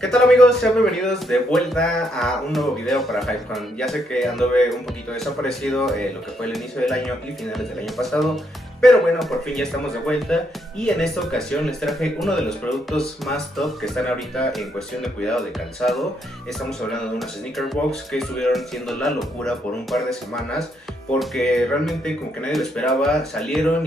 ¿Qué tal amigos? Sean bienvenidos de vuelta a un nuevo video para HypeCon. Ya sé que anduve un poquito desaparecido eh, lo que fue el inicio del año y finales del año pasado, pero bueno, por fin ya estamos de vuelta y en esta ocasión les traje uno de los productos más top que están ahorita en cuestión de cuidado de calzado. Estamos hablando de unas sneaker box que estuvieron siendo la locura por un par de semanas porque realmente como que nadie lo esperaba, salieron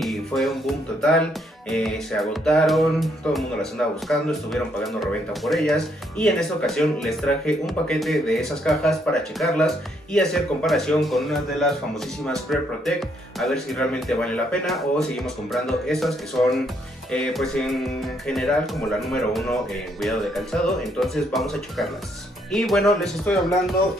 y fue un boom total, eh, se agotaron, todo el mundo las andaba buscando, estuvieron pagando reventa por ellas y en esta ocasión les traje un paquete de esas cajas para checarlas y hacer comparación con una de las famosísimas Pre Protect a ver si realmente vale la pena o seguimos comprando estas que son eh, pues en general como la número uno en cuidado de calzado, entonces vamos a checarlas. Y bueno, les estoy hablando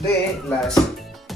de las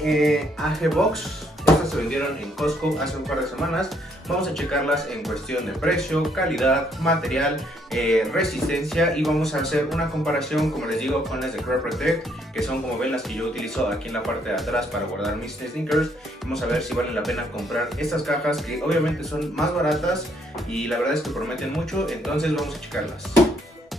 eh, AG Box se vendieron en Costco hace un par de semanas. Vamos a checarlas en cuestión de precio, calidad, material, eh, resistencia y vamos a hacer una comparación, como les digo, con las de Crop Protect, que son como ven las que yo utilizo aquí en la parte de atrás para guardar mis sneakers. Vamos a ver si vale la pena comprar estas cajas que obviamente son más baratas y la verdad es que prometen mucho, entonces vamos a checarlas.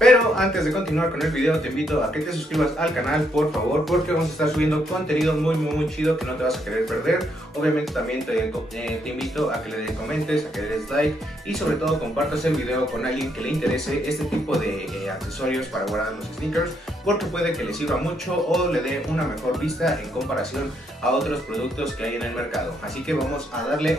Pero antes de continuar con el video te invito a que te suscribas al canal por favor porque vamos a estar subiendo contenido muy muy muy chido que no te vas a querer perder. Obviamente también te, eh, invito a que le comentes, a que le des like y sobre todo compartas el video con alguien que le interese este tipo de eh, accesorios para guardar los sneakers porque puede que le sirva mucho o le dé una mejor vista en comparación a otros productos que hay en el mercado. Así que vamos a darle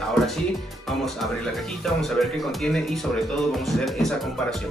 ahora sí, vamos a abrir la cajita, vamos a ver qué contiene y sobre todo vamos a hacer esa comparación.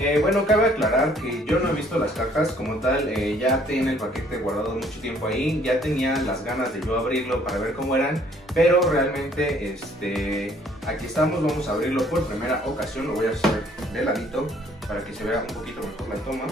Eh, bueno, cabe aclarar que yo no he visto las cajas como tal, eh, ya tenía el paquete guardado mucho tiempo ahí, ya tenía las ganas de yo abrirlo para ver cómo eran, pero realmente este, aquí estamos, vamos a abrirlo por primera ocasión, lo voy a hacer de ladito para que se vea un poquito mejor la toma.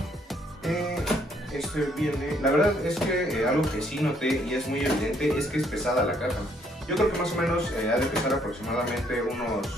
Eh, este viene, la verdad es que algo que sí noté y es muy evidente es que es pesada la caja. Yo creo que más o menos ha de pesar aproximadamente unos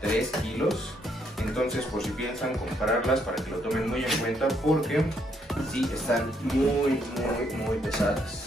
3 kilos entonces, por si piensan comprarlas, para que lo tomen muy en cuenta, porque sí están muy, muy, muy pesadas.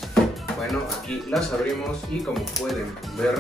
Bueno, aquí las abrimos y como pueden ver,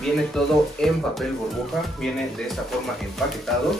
viene todo en papel burbuja. Viene de esta forma empaquetado.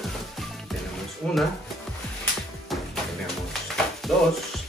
Tenemos una, tenemos dos,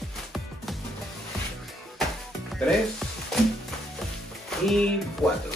tres y cuatro.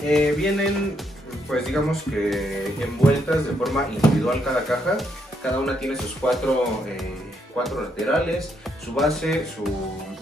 Eh, vienen pues digamos que envueltas de forma individual cada caja. Cada una tiene sus cuatro, eh, cuatro laterales, su base, su,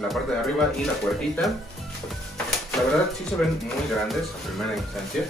la parte de arriba y la puertita. La verdad sí se ven muy grandes a primera instancia.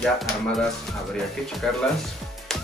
Ya armadas habría que checarlas.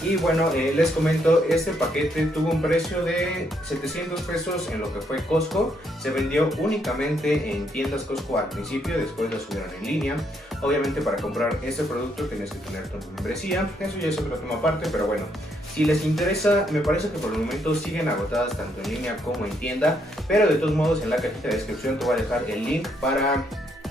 Y bueno, eh, les comento, este paquete tuvo un precio de 700 pesos en lo que fue Costco. Se vendió únicamente en tiendas Costco al principio, después lo subieron en línea. Obviamente para comprar este producto tienes que tener tu membresía, eso ya es otro tema aparte, pero bueno. Si les interesa, me parece que por el momento siguen agotadas tanto en línea como en tienda, pero de todos modos en la cajita de descripción te voy a dejar el link para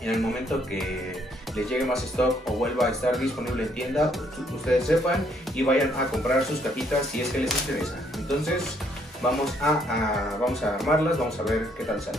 en el momento que les llegue más stock o vuelva a estar disponible en tienda, ustedes sepan y vayan a comprar sus cajitas si es que les interesa. Entonces vamos a, vamos a armarlas, vamos a ver qué tal sale.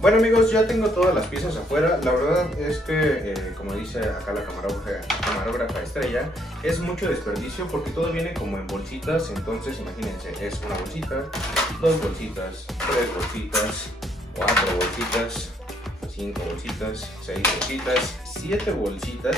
Bueno amigos, ya tengo todas las piezas afuera. La verdad es que, eh, como dice acá la camarógrafa, camarógrafa estrella, es mucho desperdicio porque todo viene como en bolsitas. Entonces imagínense, es una bolsita, dos bolsitas, tres bolsitas, cuatro bolsitas, cinco bolsitas, seis bolsitas, siete bolsitas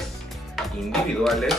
individuales.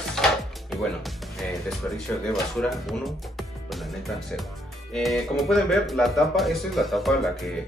Y bueno, eh, desperdicio de basura, uno, pues la neta, cero. Eh, como pueden ver, la tapa, esta es la tapa la que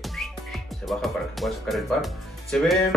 baja para que pueda sacar el par. Se ve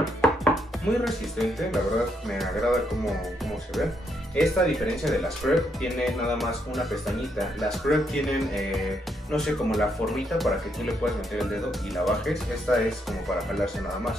muy resistente, la verdad me agrada cómo, cómo se ve. Esta a diferencia de las Crep tiene nada más una pestañita. Las Crep tienen, eh, no sé, como la formita para que tú le puedas meter el dedo y la bajes. Esta es como para jalarse nada más.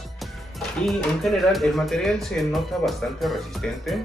Y en general el material se nota bastante resistente.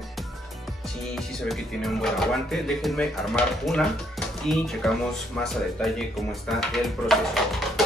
Sí, sí se ve que tiene un buen aguante. Déjenme armar una y checamos más a detalle cómo está el proceso.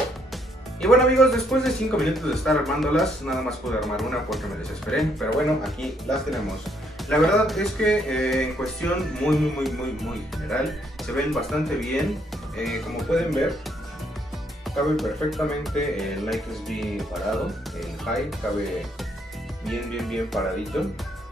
Y bueno amigos, después de 5 minutos de estar armándolas, nada más pude armar una porque me desesperé, pero bueno, aquí las tenemos. La verdad es que eh, en cuestión muy, muy, muy, muy, muy general, se ven bastante bien. Eh, como pueden ver, cabe perfectamente el Nike SB parado, el High cabe bien, bien, bien paradito,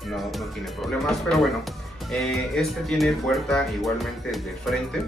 no, no tiene problemas, pero bueno, eh, este tiene puerta igualmente de frente,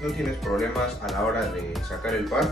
no tienes problemas a la hora de sacar el par.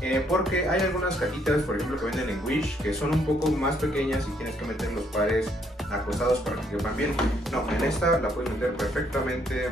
Eh, porque hay algunas cajitas, por ejemplo, que venden en Wish, que son un poco más pequeñas y tienes que meter los pares acostados para que quepan bien. No, en esta la puedes meter perfectamente,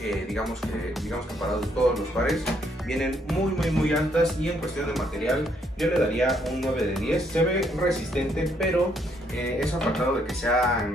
eh, digamos, que, digamos que parados todos los pares. Vienen muy, muy, muy altas y en cuestión de material yo le daría un 9 de 10. Se ve resistente, pero eh, apartado de que sean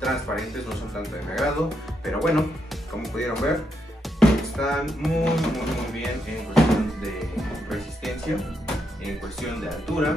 transparentes, no son tanto de mi agrado. Pero bueno, como pudieron ver, están muy, muy, muy bien en cuestión de resistencia, en cuestión de altura.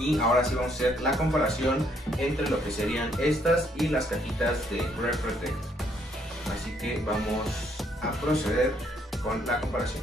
Y ahora sí vamos a hacer la comparación entre lo que serían estas y las cajitas de Grab Protect. Así que vamos a proceder con la comparación.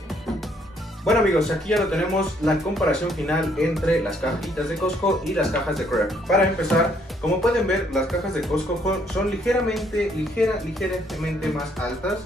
Bueno amigos, aquí ya lo tenemos la comparación final entre las cajitas de Costco y las cajas de Crab. Para empezar, como pueden ver, las cajas de Costco son ligeramente, ligera, ligeramente más altas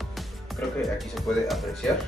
creo que aquí se puede apreciar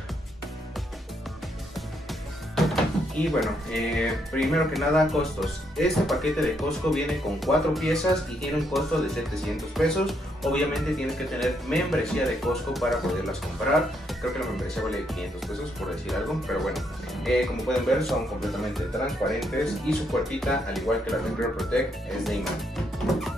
y bueno, eh, primero que nada costos. Este paquete de Costco viene con cuatro piezas y tiene un costo de 700 pesos. Obviamente tienes que tener membresía de Costco para poderlas comprar. Creo que la membresía vale 500 pesos por decir algo, pero bueno. Eh, como pueden ver son completamente transparentes y su puertita, al igual que la de Protect, es de imán.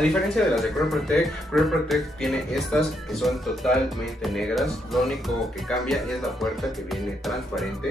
A diferencia de las de Crop Protect, Protect tiene estas que son totalmente negras. Lo único que cambia es la puerta que viene transparente.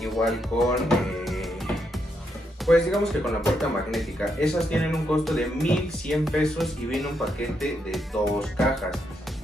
Igual con, eh, pues digamos que con la puerta magnética. Esas tienen un costo de 1100 pesos y viene un paquete de dos cajas.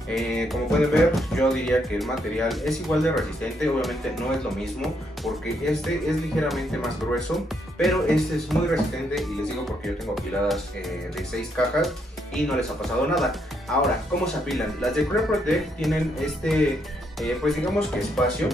Eh, como pueden ver, yo diría que el material es igual de resistente, obviamente no es lo mismo, porque este es ligeramente más grueso, pero este es muy resistente y les digo porque yo tengo apiladas eh, de 6 cajas y no les ha pasado nada. Ahora, ¿cómo se apilan? Las de Crep Protect tienen este, eh, pues digamos que espacio,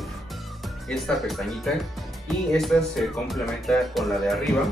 esta pestañita, y esta se complementa con la de arriba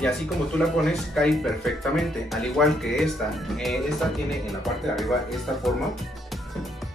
y así como tú la pones cae perfectamente. Al igual que esta eh, esta tiene en la parte de arriba esta forma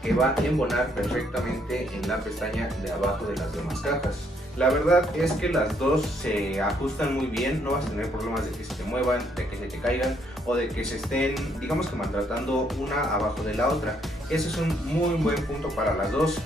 que va a embonar perfectamente en la pestaña de abajo de las demás cajas. La verdad es que las dos se ajustan muy bien. No vas a tener problemas de que se te muevan de que se te caigan o de que se estén digamos que maltratando una abajo de la otra. Ese es un muy buen punto para las dos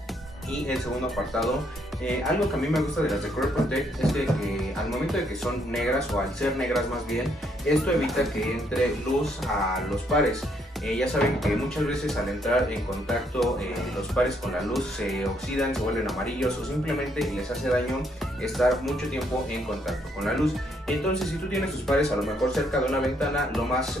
y el segundo apartado eh, algo que a mí me gusta de las de Core Protect es que al momento de que son negras o al ser negras más bien, esto evita que entre luz a los pares. Eh, ya saben que muchas veces al entrar en contacto eh, los pares con la luz se oxidan, se vuelven amarillos o simplemente les hace daño estar mucho tiempo en contacto con la luz. Entonces si tú tienes tus pares a lo mejor cerca de una ventana, lo más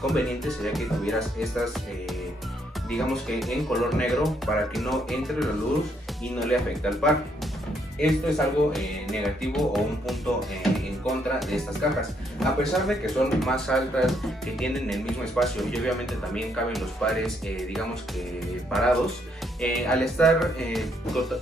conveniente sería que tuvieras estas digamos que en color negro para que no entre la luz y no le afecte al par. Esto es algo eh, negativo o un punto eh, en contra de estas cajas. A pesar de que son más altas, que tienen el mismo espacio y obviamente también caben los pares, eh, digamos que parados, al estar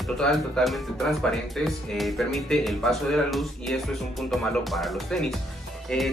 total, totalmente transparentes, permite el paso de la luz y esto es un punto malo para los tenis.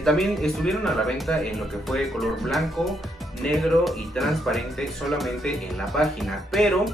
También estuvieron a la venta en lo que fue color blanco, negro y transparente solamente en la página, pero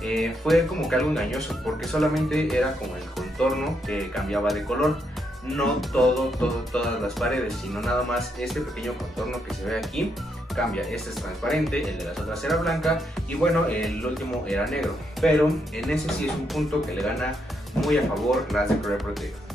eh, fue como que algo engañoso porque solamente era como el contorno que cambiaba de color. No todo, todo, todas las paredes, sino nada más este pequeño contorno que se ve aquí cambia. Este es transparente, el de las otras era blanca y bueno, el último era negro. Pero en ese sí es un punto que le gana muy a favor las de Creo Protect.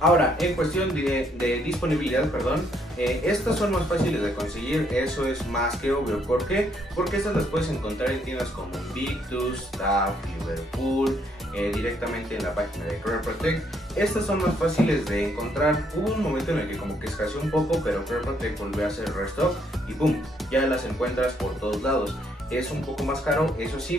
Ahora, en cuestión de, disponibilidad, perdón, eh, estas son más fáciles de conseguir, eso es más que obvio. ¿Por qué? Porque estas las puedes encontrar en tiendas como Victus, TAF, Liverpool, eh, directamente en la página de Career Protect. Estas son más fáciles de encontrar. Hubo un momento en el que como que escaseó un poco, pero Career Protect volvió a hacer restock y ¡pum! Ya las encuentras por todos lados. Es un poco más caro, eso sí,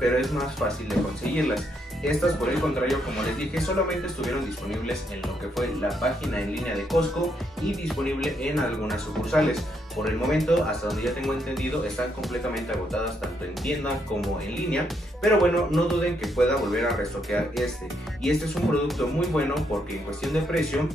pero es más fácil de conseguirlas. Estas, por el contrario, como les dije, solamente estuvieron disponibles en lo que fue la página en línea de Costco y disponible en algunas sucursales. Por el momento, hasta donde ya tengo entendido, están completamente agotadas tanto en tienda como en línea. Pero bueno, no duden que pueda volver a restoquear este. Y este es un producto muy bueno porque en cuestión de precio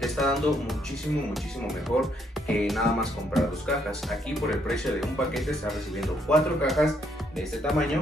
te está dando muchísimo, muchísimo mejor que nada más comprar dos cajas. Aquí por el precio de un paquete está recibiendo cuatro cajas de este tamaño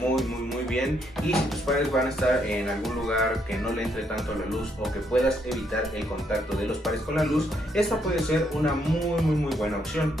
muy muy muy bien y si tus pares van a estar en algún lugar que no le entre tanto la luz o que puedas evitar el contacto de los pares con la luz, esta puede ser una muy muy muy buena opción.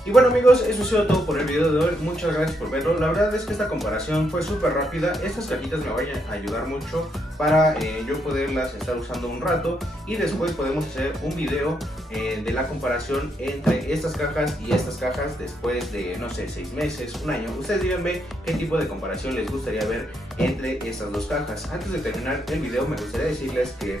Y bueno amigos, eso ha sido todo por el video de hoy, muchas gracias por verlo, la verdad es que esta comparación fue súper rápida, estas cajitas me van a ayudar mucho para eh, yo poderlas estar usando un rato. Y después podemos hacer un video eh, de la comparación entre estas cajas y estas cajas después de no sé, 6 meses, un año, ustedes díganme qué tipo de comparación les gustaría ver entre estas dos cajas. Antes de terminar el video me gustaría decirles que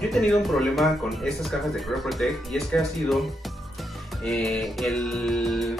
yo he tenido un problema con estas cajas de Creo Protect y es que ha sido eh, el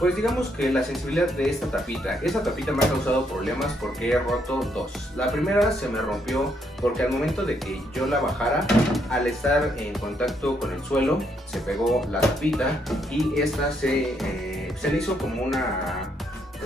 pues digamos que la sensibilidad de esta tapita. Esta tapita me ha causado problemas porque he roto dos. La primera se me rompió porque al momento de que yo la bajara, al estar en contacto con el suelo, se pegó la tapita y esta se, eh, se le hizo como una,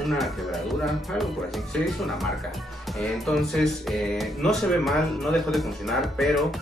una quebradura, algo por así, se hizo una marca. Entonces eh, no se ve mal, no dejó de funcionar, pero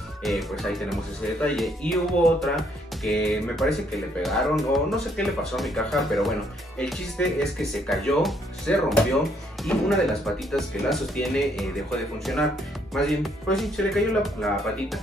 pues ahí tenemos ese detalle. Y hubo otra que me parece que le pegaron o no sé qué le pasó a mi caja, pero bueno, el chiste es que se cayó, se rompió y una de las patitas que la sostiene eh, dejó de funcionar. Más bien, pues sí, se le cayó la, la patita.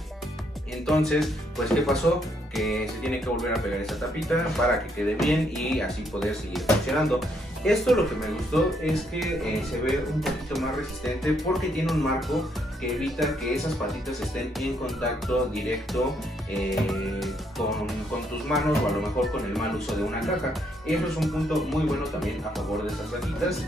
Entonces, pues ¿qué pasó? Que se tiene que volver a pegar esa tapita para que quede bien y así poder seguir funcionando. Esto lo que me gustó es que eh, se ve un poquito más resistente porque tiene un marco que evita que esas patitas estén en contacto directo eh, con, tus manos o a lo mejor con el mal uso de una caja. Eso es un punto muy bueno también a favor de estas patitas.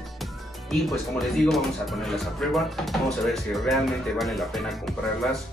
Y pues como les digo, vamos a ponerlas a prueba. Vamos a ver si realmente vale la pena comprarlas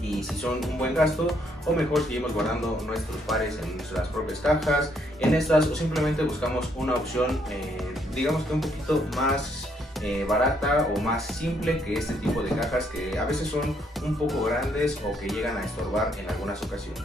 y si son un buen gasto o mejor seguimos guardando nuestros pares en nuestras propias cajas, en estas o simplemente buscamos una opción eh, digamos que un poquito más eh, barata o más simple que este tipo de cajas que a veces son un poco grandes o que llegan a estorbar en algunas ocasiones.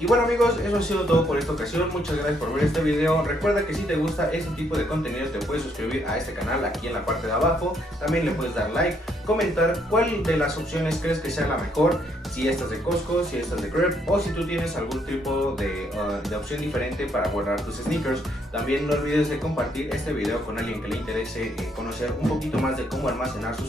Y bueno amigos, eso ha sido todo por esta ocasión. Muchas gracias por ver este video. Recuerda que si te gusta este tipo de contenido te puedes suscribir a este canal aquí en la parte de abajo. También le puedes dar like, comentar cuál de las opciones crees que sea la mejor. Si esta es de Costco, si esta es de Crep o si tú tienes algún tipo de, uh, de opción diferente para guardar tus sneakers. También no olvides de compartir este video con alguien que le interese eh, conocer un poquito más de cómo almacenar sus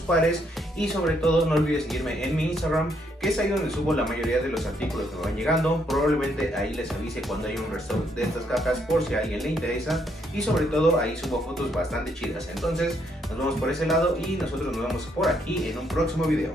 pares. Y sobre todo no olvides seguirme en mi Instagram que es ahí donde subo la mayoría de los artículos que me van llegando. Probablemente ahí les avise cuando hay un resto de estas cajas por si a alguien le interesa. Y sobre todo ahí subo fotos bastante chidas. Entonces nos vemos por ese lado y nosotros nos vemos por en un próximo video.